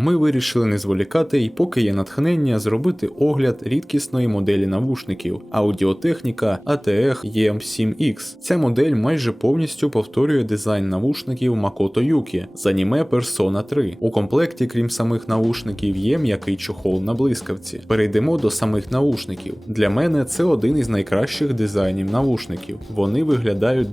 Ми вирішили не зволікати і поки є натхнення зробити огляд рідкісної моделі навушників аудіотехніка ATH EM7X. Ця модель майже повністю повторює дизайн навушників Makoto Yuki з аніме Persona 3. У комплекті, крім самих навушників, є м'який чохол на блискавці. Перейдемо до самих навушників. Для мене це один із найкращих дизайнів навушників. Вони виглядають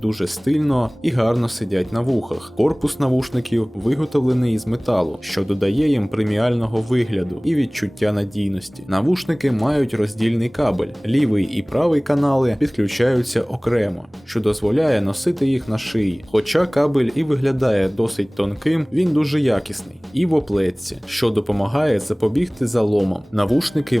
дуже стильно і гарно сидять на вухах. Корпус навушників виготовлений із металу, що додає їм преміального вигляду і відчуття надійності. Навушники мають роздільний кабель, лівий і правий канали підключаються окремо, що дозволяє носити їх на шиї. Хоча кабель і виглядає досить тонким, він дуже якісний і в оплетці, що допомагає запобігти заломам. Навушники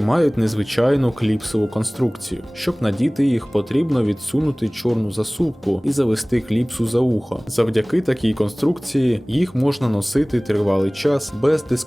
мають незвичайну кліпсову конструкцію. Щоб надіти їх, потрібно відсунути чорну засувку і завести кліпсу за ухо. Завдяки такій конструкції їх можна носити тривалий час без дискомфорту.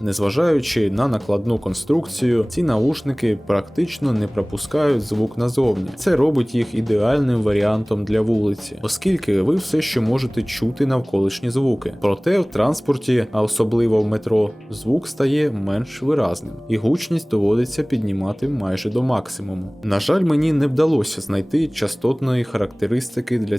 Незважаючи на накладну конструкцію, ці наушники практично не пропускають звук назовні. Це робить їх ідеальним варіантом для вулиці, оскільки ви все ще можете чути навколишні звуки. Проте в транспорті, а особливо в метро, звук стає менш виразним, і гучність доводиться піднімати майже до максимуму. На жаль, мені не вдалося знайти частотної характеристики для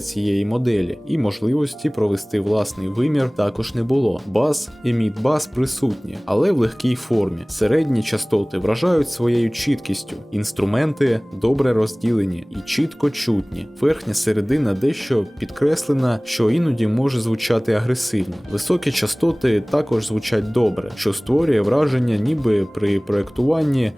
цієї моделі, і можливості провести власний вимір також не було. Бас і мідбас присутні, але в легкій формі. Середні частоти вражають своєю чіткістю, інструменти добре розділені і чітко чутні. Верхня середина дещо підкреслена, що іноді може звучати агресивно. Високі частоти також звучать добре, що створює враження, ніби при проєктуванні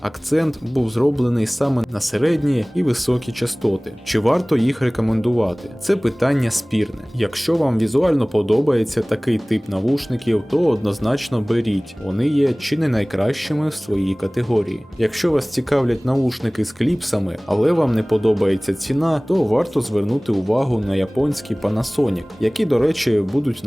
акцент був зроблений саме на середні і високі частоти. Чи варто їх рекомендувати? Це питання спірне. Якщо вам візуально подобається такий тип навушників, то однозначно беріть. Вони є чи не найкращими в своїй категорії. Якщо вас цікавлять наушники з кліпсами, але вам не подобається ціна, то варто звернути увагу на японські Panasonic, які, до речі, будуть в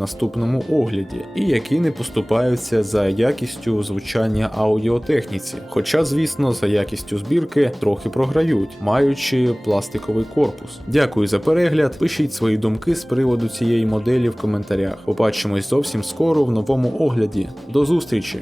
наступному огляді, і які не поступаються за якістю звучання аудіотехніці. Хоча, звісно, за якістю збірки трохи програють, маючи пластиковий корпус. Дякую за перегляд. Пишіть свої думки з приводу цієї моделі в коментарях. Побачимось зовсім скоро в новому огляді. До зустрічі!